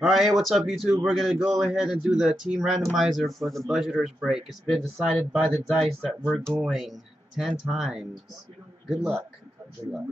Alright, what's up YouTube? We're going to go ahead and do the team randomizer for the budgeters break. It's been decided by the dice that we're going 10 times. Good luck. Good luck.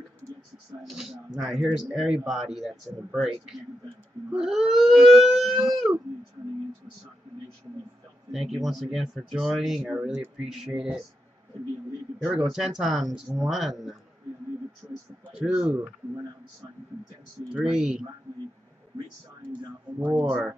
Alright, here's everybody that's in the break. Thank you once again for joining. I really appreciate it. Here we go. 10 times. One, two, three, four,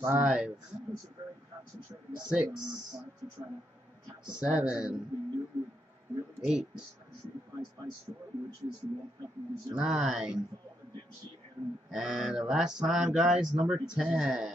five, six, seven, eight, nine, and the last time, guys, number 10.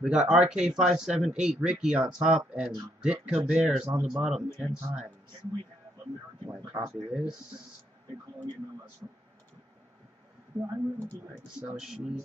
We got RK578 Ricky on top and Ditka Bears on the bottom 10 times. I'm copy this. Excel sheet.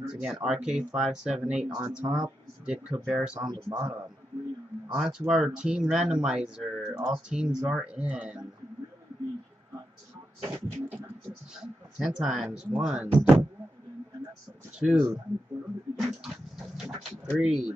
Once again, RK578 on top, Ditka Bears on the bottom. On to our team randomizer. All teams are in. 10 times. One, two, three,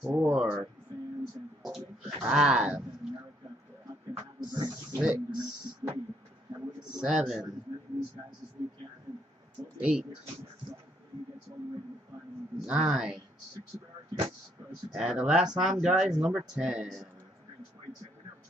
four, five, six, seven, eight, nine, and the last time, guys, number 10.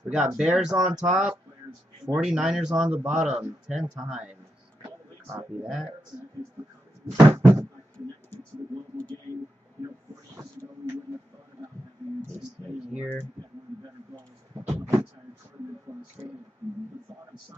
We got Bears on top, 49ers on the bottom, 10 times. Copy that. Right here.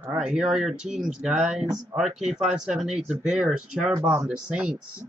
Alright, here are your teams, guys. RK578, the Bears. Cherubom, the Saints.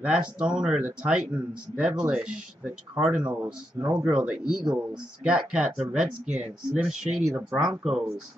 Last Stoner, the Titans. Devilish, the Cardinals. No Girl, the Eagles. Scat Cat, the Redskins. Slim Shady, the Broncos.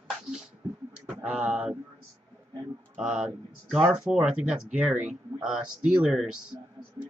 Uh, uh, Gar4, I think that's Gary. Uh, Steelers.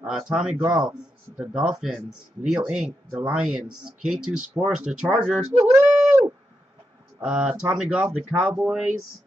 Uh, Tommy Golf, the Dolphins. Leo Inc., the Lions. K2 Sports, the Chargers. Uh, Tommy Golf, the Cowboys.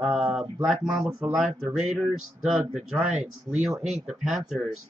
Uh, Black Mamba for Life, the Raiders. Doug, the Giants. Leo Inc., the Panthers.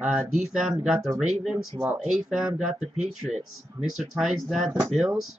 Uh, D-Fam got the Ravens, while A-Fam got the Patriots. Mr. Ty's dad, the Bills.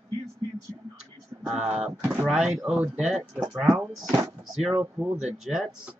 Uh, Pride Odette, the Browns. Zero Cool, the Jets.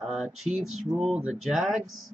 Uh, Chiefs Rule, the Jags.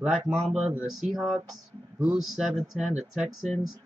Black Mamba, the Seahawks. Booze 710, the Texans.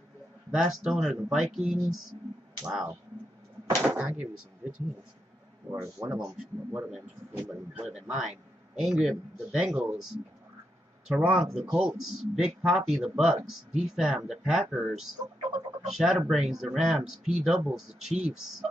Vast Stoner, the Vikings. Wow. I give you some good teams. Or one of them, one of them would have been mine. Angry, the Bengals. Toronto, the Colts. Big Poppy, the Bucks. DFAM, the Packers. Shadowbrains, the Rams. P Doubles, the Chiefs.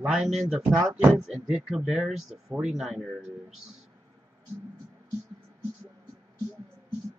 Lyman, the Falcons. And Ditka Bears, the 49ers.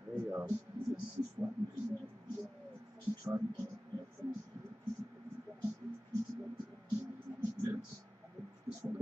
There you go.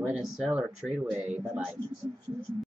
Ahead and sell or trade away. Bye bye.